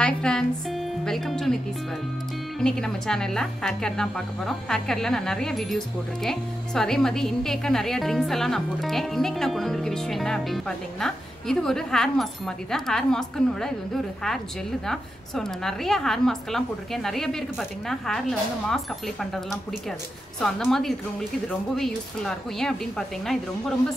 Hi friends, welcome to Nithi's World. இன்றைக்கி நம்ம சேனலில் ஹேர் கேர் தான் பார்க்க போகிறோம் ஹேர் கேரில் நான் நிறைய வீடியோஸ் போட்டிருக்கேன். ஸோ அதே மாதிரி இன்டேக்காக நிறைய ட்ரிங்க்ஸ் எல்லாம் நான் போட்டிருக்கேன். இன்றைக்கி நான் கொண்டு வந்திருக்க விஷயம் என்ன அப்படின்னு பார்த்தீங்கன்னா இது ஒரு ஹேர் மாஸ்க் மாதிரி தான். ஹேர் மாஸ்க்குன்னு விட இது வந்து ஒரு ஹேர் ஜெல்லு தான். ஸோ நான் நிறைய ஹேர் மாஸ்க்கெல்லாம் போட்டிருக்கேன். நிறைய பேருக்கு பார்த்தீங்கன்னா ஹேரில் வந்து மாஸ்க் அப்ளை பண்ணுறதெல்லாம் பிடிக்காது. ஸோ அந்த மாதிரி இருக்கிறவங்களுக்கு இது ரொம்பவே யூஸ்ஃபுல்லாக இருக்கும். ஏன் அப்படின்னு பார்த்தீங்கன்னா இது ரொம்ப ரொம்ப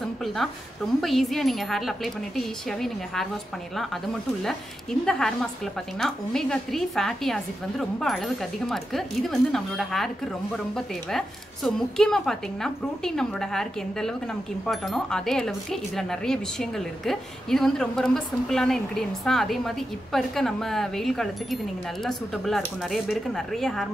சிம்பிள் தான். ரொம்ப ஈஸியாக நீங்கள் ஹேரில் அப்ளை பண்ணிவிட்டு ஈஸியாகவே நீங்கள் ஹேர் வாஷ் பண்ணிடலாம். அது மட்டும் இல்லை இந்த ஹேர் மாஸ்கில் பார்த்தீங்கன்னா ஒமேகா த்ரீ ஃபேட்டி ஆசிட் வந்து ரொம்ப அளவுக்கு அதிகமாக இருக்குது இது வந்து நம்மளோட ஹேருக்கு ரொம்ப ரொம்ப தேவை. ஸோ முக்கியமாக பார்த்தீங்கன்னா ப்ரோட்டீன் நம்மளோட ஹேருக்கு எந்த அளவுக்கு நமக்கு இம்பார்ட்டனோ அதே அளவுக்கு இதில் நிறைய விஷயங்கள் இருக்குது இது வந்து ரொம்ப ரொம்ப சிம்பிளான இன்க்ரீடியன்ஸ் தான். அதே மாதிரி இப்போ இருக்க நம்ம வெயில் காலத்துக்கு இது நீங்கள் நல்லா சூட்டபுளாக இருக்கும். நிறைய பேருக்கு நிறைய ஹேர்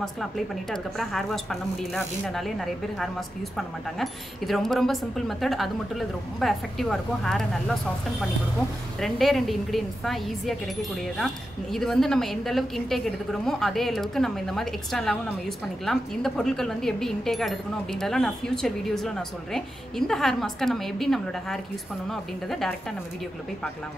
மாஸ்க்லாம் அப்ளை பண்ணிவிட்டு அதுக்கப்புறம் ஹேர் வாஷ் பண்ண முடியல அப்படின்றனாலே நிறைய பேர் ஹேர் மாஸ்க் யூஸ் பண்ண மாட்டாங்க. இது ரொம்ப ரொம்ப சிம்பிள் மெத்தட் அது மட்டும் இல்லை இது ரொம்ப எஃபெக்டிவாக இருக்கும். ஹேரை நல்லா சாஃப்டன் பண்ணி கொடுக்கும். ரெண்டே ரெண்டு இன்க்ரீடியன்ஸ் தான் ஈஸியாக கிடைக்கக்கூடியதான் இது வந்து நம்ம எந்த அளவுக்கு இன்டேக் எடுத்துக்கிறோமோ அதே அளவுக்கு நம்ம இந்த மாதிரி எக்ஸ்ட்ராலாகவும் நம்ம யூஸ் பண்ணிக்கலாம். இந்த பொருட்கள் வந்து எப்படி இன்டேக்காக எடுத்துக்கணும் அப்படின்றதெல்லாம் நான் ஃபியூச்சர் வீடியோஸில் நான் சொல்கிறேன் இந்த ஹேர் மாஸ்க்கை நம்ம எப்படி நம்மளோட ஹேருக்கு யூஸ் பண்ணணும் அப்படின்றத டேரெக்டாக நம்ம வீடியோக்குள்ளே போய் பார்க்கலாம்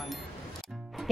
வாங்க.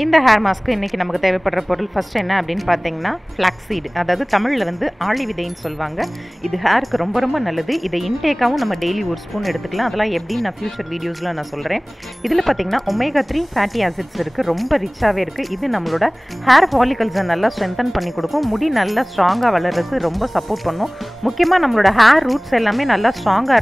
இந்த ஹேர் மாஸ்க்கு இன்றைக்கி நமக்கு தேவைப்படுற பொருள் ஃபஸ்ட் என்ன அப்படின்னு பார்த்தீங்கன்னா ஃப்ளாக்ஸீடு அதாவது தமிழில் வந்து ஆளி விதைன்னு சொல்லுவாங்க. இது ஹேருக்கு ரொம்ப ரொம்ப நல்லது. இதை இன்டேக்காகவும் நம்ம டெய்லி ஒரு ஸ்பூன் எடுத்துக்கலாம். அதெல்லாம் எப்படின்னு நான் ஃபியூச்சர் வீடியோஸில் நான் சொல்கிறேன் இதில் பார்த்தீங்கன்னா ஒமேகா த்ரீ ஃபேட்டி ஆசிட்ஸ் இருக்குது ரொம்ப ரிச்சாகவே இருக்குது இது நம்மளோட ஹேர் ஃபாலிகல்ஸை நல்லா ஸ்ட்ரென்தன் பண்ணி கொடுக்கும். முடி நல்லா ஸ்ட்ராங்காக வளர்கிறதுக்கு ரொம்ப சப்போர்ட் பண்ணும். முக்கியமாக நம்மளோட ஹேர் ரூட்ஸ் எல்லாமே நல்லா ஸ்ட்ராங்காக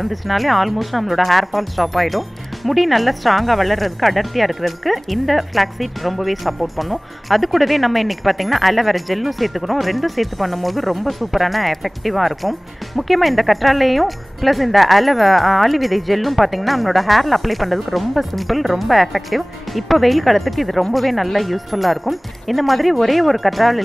இருந்துச்சுனாலே ஆல்மோஸ்ட் நம்மளோட ஹேர் ஃபால் ஸ்டாப் ஆகிடும் முடி நல்லா ஸ்ட்ராங்காக வளர்கிறதுக்கு அடர்த்தியாக இருக்கிறதுக்கு இந்த ஃப்ளாக்ஸீட் ரொம்பவே சப்போர்ட் பண்ணும். அது கூடவே நம்ம இன்றைக்கி பார்த்திங்கன்னா அலோவேரா ஜெல்லும் சேர்த்துக்கிறோம். ரெண்டும் சேர்த்து பண்ணும்போது ரொம்ப சூப்பரான எஃபெக்டிவாக இருக்கும். முக்கியமாக இந்த கற்றாலையும் ப்ளஸ் இந்த அலவ ஆலி விதை ஜெல்லும் பார்த்திங்கன்னா நம்மளோட ஹேரில் அப்ளை பண்ணுறதுக்கு ரொம்ப சிம்பிள் ரொம்ப எஃபெக்டிவ் இப்போ வெயில் காலத்துக்கு இது ரொம்பவே நல்லா யூஸ்ஃபுல்லாக இருக்கும். இந்த மாதிரி ஒரே ஒரு கற்றாழை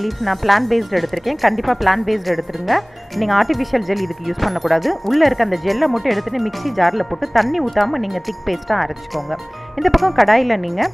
லீஃப் நான் பிளான் பேஸ்டு எடுத்திருக்கேன். கண்டிப்பாக பிளான் பேஸ்டு எடுத்துருங்க. நீங்கள் ஆர்டிஃபிஷியல் ஜெல் இதுக்கு யூஸ் பண்ணக்கூடாது. உள்ளே இருக்க அந்த ஜெல்லை மட்டும் எடுத்துகிட்டு மிக்ஸி ஜாரில் போட்டு தண்ணி ஊற்றாமல் நீங்கள் திக் பேஸ்ட்டாக அரைச்சிக்கோங்க. இந்த பக்கம் கடாயில் நீங்கள்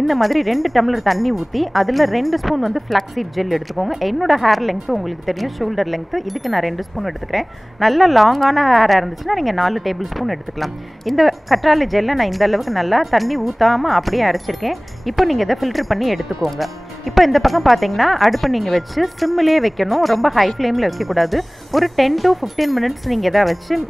இந்த மாதிரி ரெண்டு டம்ளர் தண்ணி ஊற்றி அதில் ரெண்டு ஸ்பூன் வந்து ஃப்ளாக்ஸீட் ஜெல் எடுத்துக்கோங்க. என்னோட ஹேர் லெங்க்த்து உங்களுக்கு தெரியும் ஷோல்டர் லெங்க்த்து இதுக்கு நான் ரெண்டு ஸ்பூன் எடுத்துக்கிறேன். நல்லா லாங்கான ஹேராக இருந்துச்சுன்னா நீங்கள் நாலு டேபிள் ஸ்பூன் எடுத்துக்கலாம். இந்த கற்றாழை ஜெல்லை நான் இந்த அளவுக்கு நல்லா தண்ணி ஊற்றாமல் அப்படியே அரைச்சிருக்கேன். இப்போ நீங்கள் இதை ஃபில்டர் பண்ணி எடுத்துக்கோங்க. இப்போ இந்த பக்கம் பார்த்தீங்கன்னா அடுப்பு நீங்கள் வச்சு சிம்மிலே வைக்கணும். ரொம்ப ஹை ஃப்ளேமில் வைக்கக்கூடாது. ஒரு டென் டு ஃபிஃப்டீன் மினிட்ஸ் நீங்கள் எதாவது வச்சு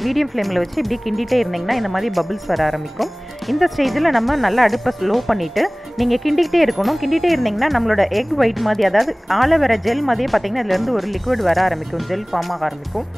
மீடியம் ஃப்ளேமில் வச்சு இப்படி கிண்டிகிட்டே இருந்தீங்கன்னா இந்த மாதிரி பபிள்ஸ் வர ஆரம்பிக்கும். இந்த ஸ்டேஜில் நம்ம நல்லா அடுப்பை ஸ்லோ பண்ணிவிட்டு நீங்கள் கிண்டிக்கிட்டே இருக்கணும். கிண்டிகிட்டே இருந்தீங்கன்னா நம்மளோட எக் ஒயிட் மாதிரி அதாவது ஆலோவேரா ஜெல் மாதிரியே பார்த்தீங்கன்னா இதுலேருந்து ஒரு லிக்விட் வர ஆரம்பிக்கும். ஜெல் ஃபார்ம் ஆக ஆரம்பிக்கும்.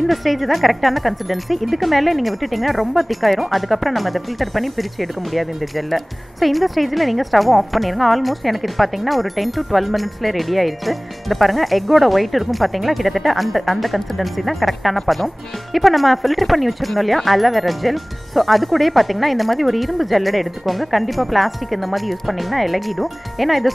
இந்த ஸ்டேஜ் தான் கரெக்டான கன்சிஸ்டன்சி இதுக்கு மேலே நீங்கள் விட்டுட்டிங்கன்னா ரொம்ப திக்காயிரும். அதுக்கப்புறம் நம்ம அதை ஃபில்டர் பண்ணி பிரித்து எடுக்க முடியாது இந்த ஜெல்லை ஸோ இந்த ஸ்டேஜில் நீங்கள் ஸ்டவ்வை ஆஃப் பண்ணிடுங்க ஆல்மோஸ்ட் எனக்கு இது பார்த்தீங்கன்னா ஒரு டென் டு டுவெல் மினிட்ஸில் ரெடி ஆயிடுச்சு இந்த பாருங்கள் எக்கோட ஒயிட் இருக்கும் பார்த்தீங்களா கிட்டத்தட்ட அந்த அந்த கன்சிஸ்டன்சி தான் கரெக்டான பதம். இப்போ நம்ம ஃபில்டர் பண்ணி வச்சுருந்தோம் இல்லையா? அலோவேரா ஜெல் ஸோ அது கூட பார்த்தீங்கன்னா இந்த மாதிரி ஒரு இரும்பு ஜல்லடை எடுத்துக்கோங்க. கண்டிப்பாக பிளாஸ்டிக் இந்த மாதிரி யூஸ் பண்ணிங்கன்னா இலகிடும். ஏன்னா இதை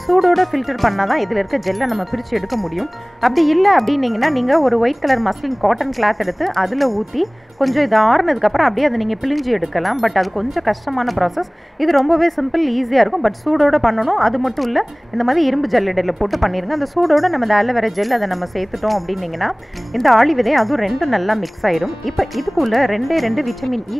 சூடோட ஃபில்டர் பண்ணால் தான் இதில் இருக்க ஜெல்லை நம்ம பிரித்து எடுக்க முடியும். அப்படி இல்லை அப்படின்னிங்கன்னா நீங்கள் ஒரு white colour muslin cotton cloth எடுத்து அதில் ஊற்றி கொஞ்சம் இது ஆறுனதுக்கப்புறம் அப்படியே அதை நீங்கள் பிழிஞ்சு எடுக்கலாம். பட் அது கொஞ்சம் கஷ்டமான ப்ராசஸ் இது ரொம்பவே சிம்பிள் ஈஸியாக இருக்கும். பட் சூடோடு பண்ணணும். அது மட்டும் இல்லை இந்த மாதிரி இரும்பு ஜல்லடையில் போட்டு பண்ணிடுங்க அந்த சூடோடு நம்ம இந்த அலோவேரா ஜெல் அதை நம்ம சேர்த்துட்டோம் அப்படின்னீங்கன்னா இந்த ஆளி விதை அதுவும் ரெண்டும் நல்லா மிக்ஸ் ஆயிரும். இப்போ இதுக்குள்ளே ரெண்டே ரெண்டு விட்டமின் இ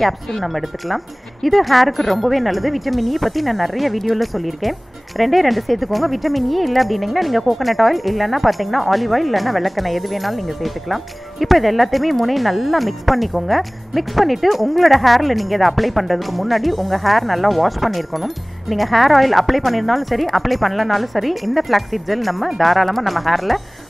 கேப்சூல் நம்ம எடுத்துக்கலாம். இது ஹேருக்கு ரொம்பவே நல்லது. விட்டமின் e இ பற்றி நான் நிறைய வீடியோவில் சொல்லியிருக்கேன். ரெண்டே ரெண்டு சேர்த்துக்கோங்க. விட்டமின் e இ இல்லை அப்படின்னீங்கன்னா நீங்கள் கோகனட் ஆயில் இல்லைன்னா பார்த்தீங்கன்னா ஆலிவ் ஆயில் இல்லைன்னா வெள்ளக்கெண்ணெய் எது வேணாலும் நீங்கள் சேர்த்துக்கலாம். இப்போ இது எல்லாத்தையுமே முனை நல்லா மிக்ஸ் பண்ணிக்கோங்க. மிக்ஸ் பண்ணிவிட்டு உங்களோட ஹேரில் நீங்கள் இதை அப்ளை பண்ணுறதுக்கு முன்னாடி உங்கள் ஹேர் நல்லா வாஷ் பண்ணியிருக்கணும். நீங்கள் ஹேர் ஆயில் அப்ளை பண்ணியிருந்தாலும் சரி அப்ளை பண்ணலனாலும் சரி இந்த ஃப்ளாக்ஸீட் ஜெல் நம்ம தாராளமாக நம்ம ஹேரில்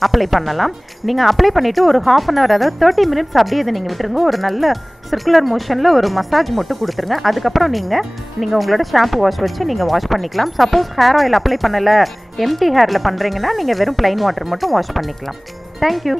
அப்ளை பண்ணலாம். நீங்கள் அப்ளை பண்ணிவிட்டு ஒரு ஹாஃப் அன் ஹவர் அதாவது தேர்ட்டி மினிட்ஸ் அப்படியே இதை நீங்கள் விட்டுருங்க. ஒரு நல்ல சர்க்குலர் மோஷனில் ஒரு மசாஜ் மட்டும் கொடுத்துருங்க. அதுக்கப்புறம் நீங்கள் நீங்கள் உங்களோட ஷாம்பு வாஷ் வச்சு நீங்கள் வாஷ் பண்ணிக்கலாம். சப்போஸ் ஹேர் ஆயில் அப்ளை பண்ணலை எம்டி ஹேரில் பண்ணுறீங்கன்னா நீங்கள் வெறும் ப்ளைன் வாட்டர் மட்டும் வாஷ் பண்ணிக்கலாம். Thank you